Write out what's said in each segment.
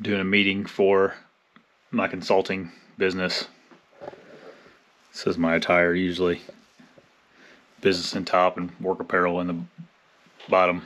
doing a meeting for my consulting business. This is my attire usually. Business in top and work apparel in the bottom.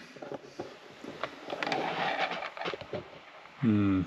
Hmm.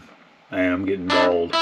I'm getting bald.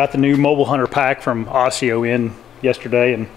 Got the new Mobile Hunter pack from ASIO in yesterday and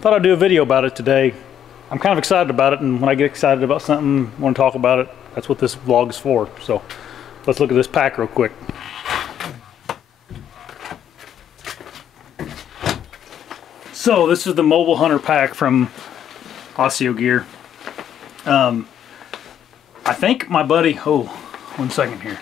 thought I'd do a video about it today. I'm kind of excited about it and when I get excited about something, want to talk about it, that's what this vlog is for. So let's look at this pack real quick. So this is the Mobile Hunter pack from ASIO Gear. Um, I think my buddy, oh, one second here.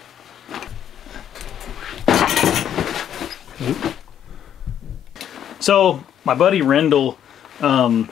So my buddy Rendell, um,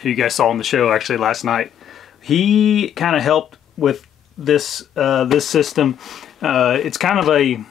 who you guys saw on the show actually last night, he kind of helped with this uh, this system. Uh, it's kind of a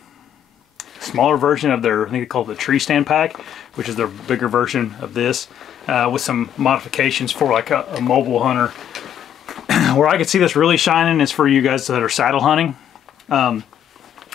smaller version of their, I think they call it the tree stand pack, which is their bigger version of this, uh, with some modifications for like a, a mobile hunter. Where I could see this really shining is for you guys that are saddle hunting. Um,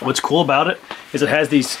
what's cool about it is it has these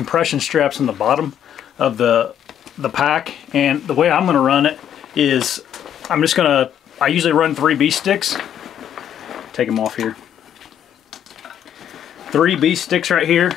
compression straps in the bottom of the the pack. And the way I'm going to run it is I'm just going to I usually run three B sticks. Take them off here. Three B sticks right here.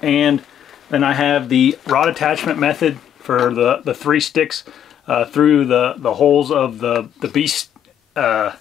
And then I have the rod attachment method for the the three sticks uh, through the the holes of the the B uh,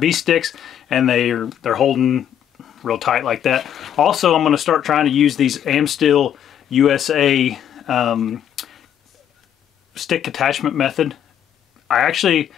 B sticks. And they're they're holding real tight like that. Also I'm going to start trying to use these Amsteel USA um, stick attachment method. I actually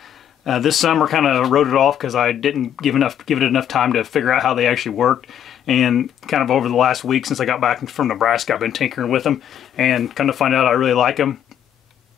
uh, this summer kind of wrote it off because I didn't give enough give it enough time to figure out how they actually worked. And kind of over the last week since I got back from Nebraska, I've been tinkering with them and kind of find out I really like them.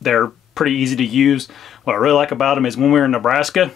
They're pretty easy to use. What I really like about them is when we were in Nebraska,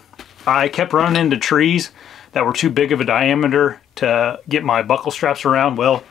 I kept running into trees that were too big of a diameter to get my buckle straps around. Well,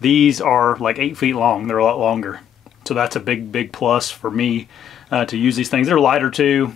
these are like eight feet long. They're a lot longer. So that's a big, big plus for me uh, to use these things. They're lighter too.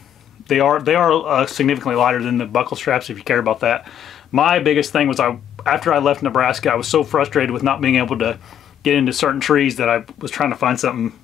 They are they are uh, significantly lighter than the buckle straps if you care about that. My biggest thing was I after I left Nebraska, I was so frustrated with not being able to get into certain trees that I was trying to find something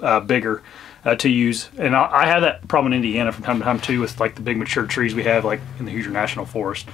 uh, bigger uh, to use. And I, I have that problem in Indiana from time to time too with like the big mature trees we have like in the Hoosier National Forest.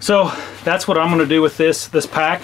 So that's what I'm going to do with this this pack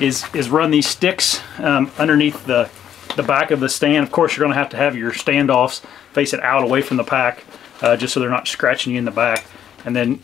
is is run these sticks um, underneath the the back of the stand. Of course, you're going to have to have your standoffs face it out away from the pack, uh, just so they're not scratching you in the back. And then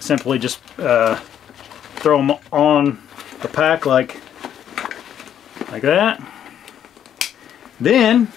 simply just uh, throw them on the pack like like that. Then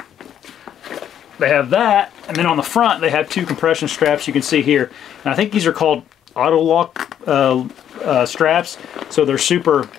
they have that, and then on the front they have two compression straps you can see here. And I think these are called auto lock uh, uh, straps, so they're super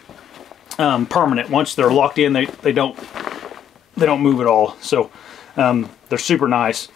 um, permanent. Once they're locked in, they, they don't they don't move at all. So um, they're super nice.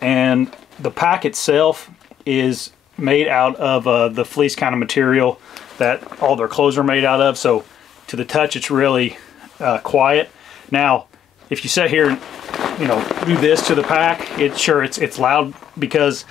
And the pack itself is made out of uh, the fleece kind of material that all their clothes are made out of. So to the touch, it's really uh, quiet. Now, if you sit here and you know do this to the pack, it's sure it's it's loud because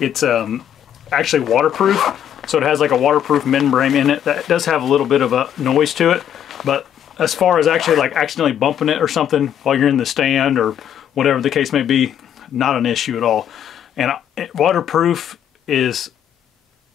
it's um, actually waterproof. So it has like a waterproof membrane in it that does have a little bit of a noise to it. But as far as actually like accidentally bumping it or something while you're in the stand or whatever the case may be, not an issue at all. And waterproof is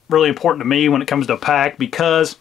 really important to me when it comes to a pack because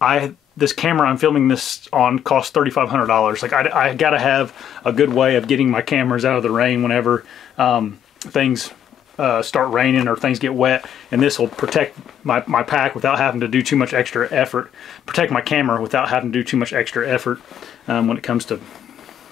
I this camera I'm filming this on costs $3,500. Like I, I got to have a good way of getting my cameras out of the rain whenever um, things uh, start raining or things get wet and this will protect my, my pack without having to do too much extra effort protect my camera without having to do too much extra effort um, when it comes to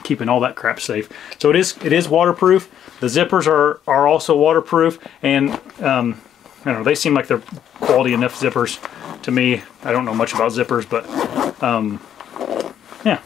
keeping all that crap safe. So it is it is waterproof. The zippers are are also waterproof and um, I don't know they seem like they're quality enough zippers to me. I don't know much about zippers but um, yeah.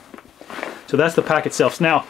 So that's the pack itself. Now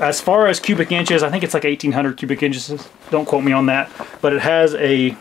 as far as cubic inches, I think it's like 1800 cubic inches. Don't quote me on that. But it has a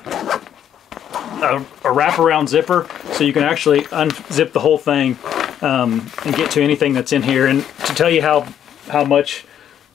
a, a wraparound zipper, so you can actually unzip the whole thing um, and get to anything that's in here. And to tell you how how much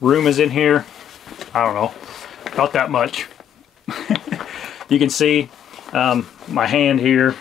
room is in here, I don't know, about that much. you can see um, my hand here.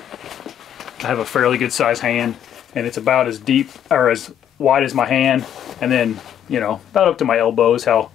I have a fairly good size hand, and it's about as deep or as wide as my hand, and then you know about up to my elbows. How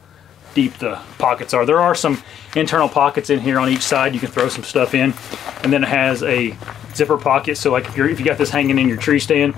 deep the pockets are. There are some internal pockets in here on each side. You can throw some stuff in. And then it has a zipper pocket. So like if, you're, if you got this hanging in your tree stand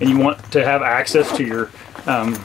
and you want to have access to your, um,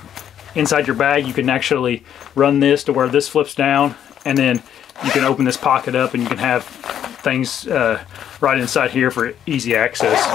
inside your bag, you can actually run this to where this flips down and then you can open this pocket up and you can have things uh, right inside here for easy access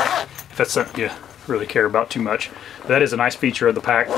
if that's something you really care about too much. But that is a nice feature of the pack.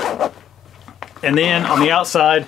And then on the outside,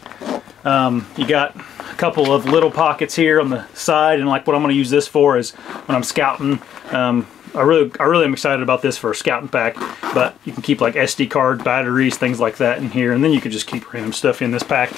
um, you got a couple of little pockets here on the side, and like what I'm going to use this for is when I'm scouting. Um, I really, I really am excited about this for a scouting pack, but you can keep like SD card, batteries, things like that in here, and then you can just keep random stuff in this pack.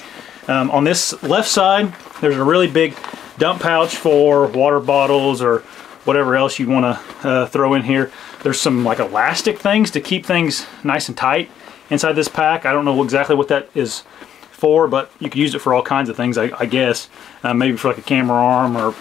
Um, on this left side, there's a really big dump pouch for water bottles or whatever else you want to uh, throw in here. There's some like elastic things to keep things nice and tight inside this pack. I don't know exactly what that is for, but you could use it for all kinds of things, I, I guess. Uh, maybe for like a camera arm or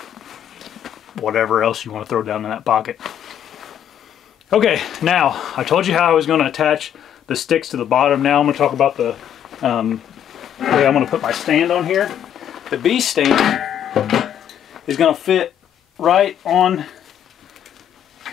whatever else you want to throw down in that pocket. Okay, now, I told you how I was going to attach the sticks to the bottom. Now I'm going to talk about the um, way I'm going to put my stand on here. The B stand is going to fit right on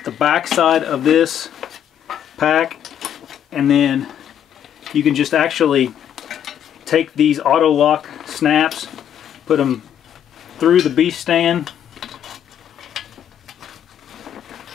the back side of this pack and then you can just actually take these auto lock snaps, put them through the B stand.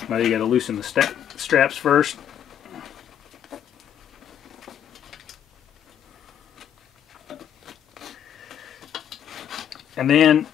Now you got to loosen the straps first. And then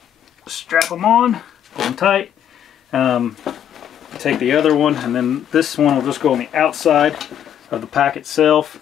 strap them on, pull them tight. Um, take the other one, and then this one will just go on the outside of the pack itself.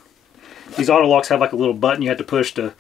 These auto locks have like a little button you have to push to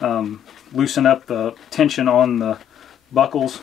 um, loosen up the tension on the buckles.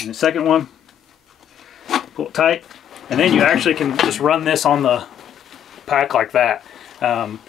And the second one, pull it tight, and then you actually can just run this on the pack like that. Um,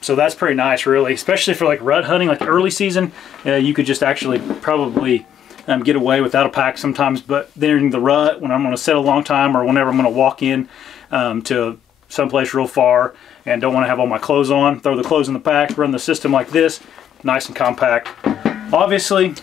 so that's pretty nice, really, especially for like rut hunting, like early season. Uh, you could just actually probably um, get away without a pack sometimes, but during the rut, when I'm going to sit a long time or whenever I'm going to walk in um, to someplace real far and don't want to have all my clothes on, throw the clothes in the pack, run the system like this, nice and compact. Obviously,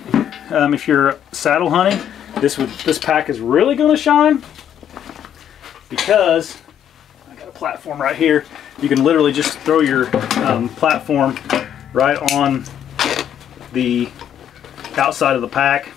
um, if you're saddle hunting, this would this pack is really going to shine because I got a platform right here. You can literally just throw your um, platform right on the outside of the pack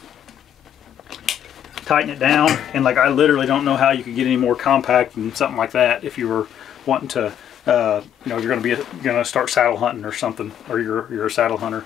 tighten it down and like I literally don't know how you could get any more compact than something like that if you were wanting to uh, you know you're gonna be gonna start saddle hunting or something or you're you're a saddle hunter.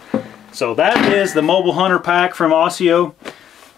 So that is the mobile hunter pack from ASIO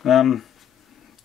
um,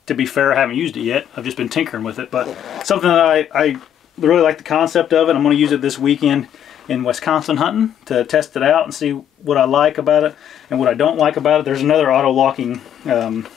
to be fair I haven't used it yet. I've just been tinkering with it but something that I, I really like the concept of it I'm gonna use it this weekend in Wisconsin hunting to test it out and see what I like about it and what I don't like about it. There's another auto locking um,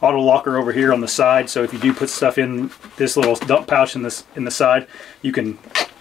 auto locker over here on the side. So if you do put stuff in this little dump pouch in this in the side you can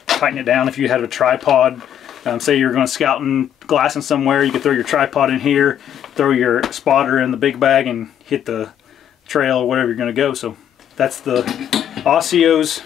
tighten it down. If you had a tripod um, say you're going scouting glassing somewhere you could throw your tripod in here throw your spotter in the big bag and hit the trail or whatever you're going to go. So that's the ASIO's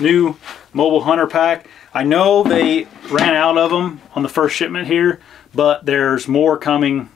new mobile hunter pack. I know they ran out of them on the first shipment here but there's more coming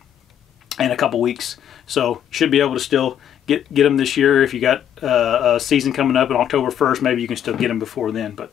in a couple weeks so should be able to still get get them this year. If you got uh, a season coming up in October 1st, maybe you can still get them before then. But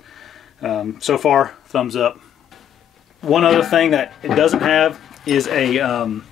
um, so far, thumbs up. One other thing that it doesn't have is a um,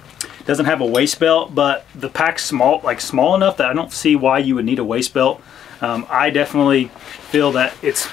doesn't have a waist belt, but the pack's small, like small enough that I don't see why you would need a waist belt. Um, I definitely feel that it's,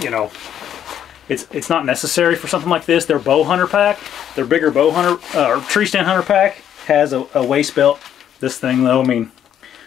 you know, it's it's not necessary for something like this. Their bow hunter pack, their bigger bow hunter uh, or tree stand hunter pack has a, a waist belt this thing though, I mean,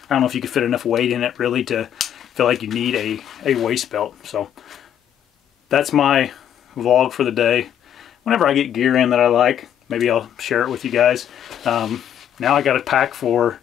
I don't know if you could fit enough weight in it really to feel like you need a, a waist belt. So that's my vlog for the day. Whenever I get gear in that I like, maybe I'll share it with you guys. Um, now I got a pack for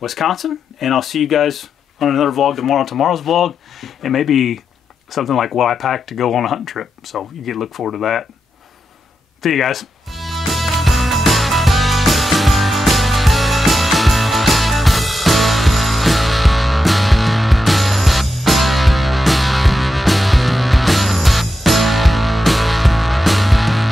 Wisconsin. And I'll see you guys on another vlog tomorrow, tomorrow's vlog. And maybe something like what I packed to go on a hunting trip. So you to look forward to that. See you guys.